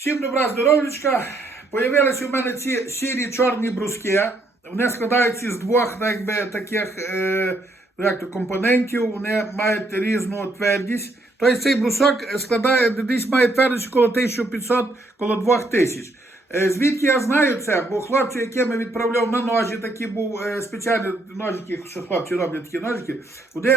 Всім добра здоров'ячка. Появилися у мене ці сірі чорні бруски. Вони складаються з двох ну, якби, таких е, ну, як то, компонентів, вони мають різну твердість. Тобто цей брусок складає, десь має твердість коло 1500, коло 2000. Е, Звідки я знаю це? Бо хлопці, якими відправляв на ножі, такі був е, спеціальні ножики, що хлопці роблять такі ножики, вони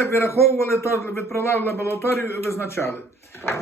вираховували, то відправляли в лабораторію і визначали.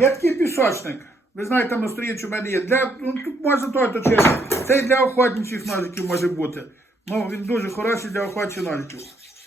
Є такий пісочник. Ви знаєте, на сторінці у мене є. Для, ну, тут можна той точити. Це і для охотничих ножиків може бути. Ну, він дуже хороший для охотчих ножиків.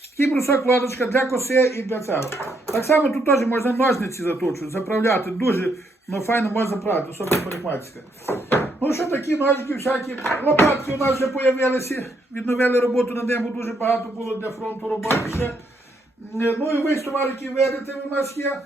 Такий брусок лодочка для коси і для цього. Так само тут теж можна ножниці заточувати, заправляти. Дуже ну, файно можна заправити, особливо парикмахерська. Ну, що такі ножики всякі. Лопатки у нас вже з'явилися. Відновили роботу над ним, дуже багато було для фронту роботи ще. Ну і весь товар, який видите, у нас є.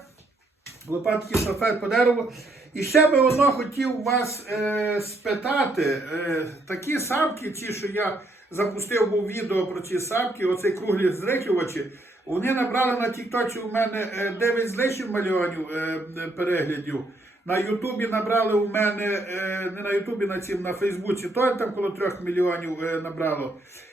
Лопатки шофет по дереву. І ще би одно хотів вас е, спитати. Е, такі сапки, ті, що я запустив був відео про ці сапки, оцей круглі зрихлювачі, вони набрали на Тіктоці у мене е, 9 з лишнім мільйонів е, е, переглядів. На Ютубі набрали у мене, е, не на Ютубі, на цім, на Фейсбуці, то там коло 3 мільйонів е, набрало.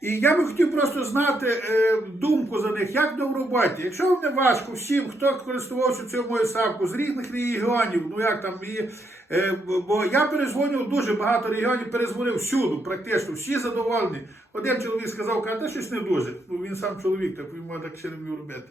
І я би хотів просто знати е, думку за них, як до роботі. Якщо вам не важко всім, хто користувався цією моєю савку з різних регіонів, ну як там і. Е, бо я перезвонив дуже багато регіонів, перезвонив всюди, практично, всі задоволені. Один чоловік сказав, каже, та щось не дуже. Ну він сам чоловік, так він може так ще не вмів робити.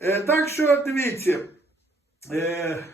Е, так що дивіться. Е,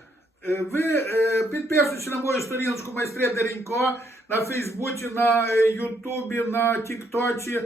Ви е, підписуйтесь на мою сторіночку майстри Деренько на Фейсбуці, на е, Ютубі, на Тіктоці,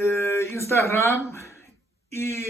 е, Інстаграм. І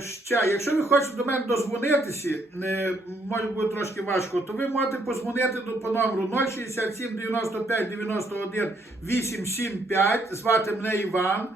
ще, якщо ви хочете до мене дозвонитися, е, може бути трошки важко, то ви можете позвонити по номеру 067 95 91 875. Звати мене Іван.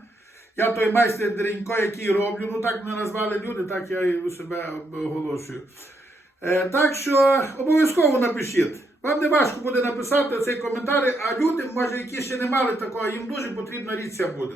Я той майстер Деренько, який роблю. Ну так мене назвали люди, так я і себе оголошую. Е, Так що обов'язково напишіть. Вам не важко буде написати цей коментар, а люди, може, які ще не мали такого, їм дуже потрібна річ буде.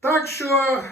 Так що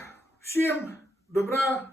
всім добра,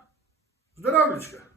здоров'ячка!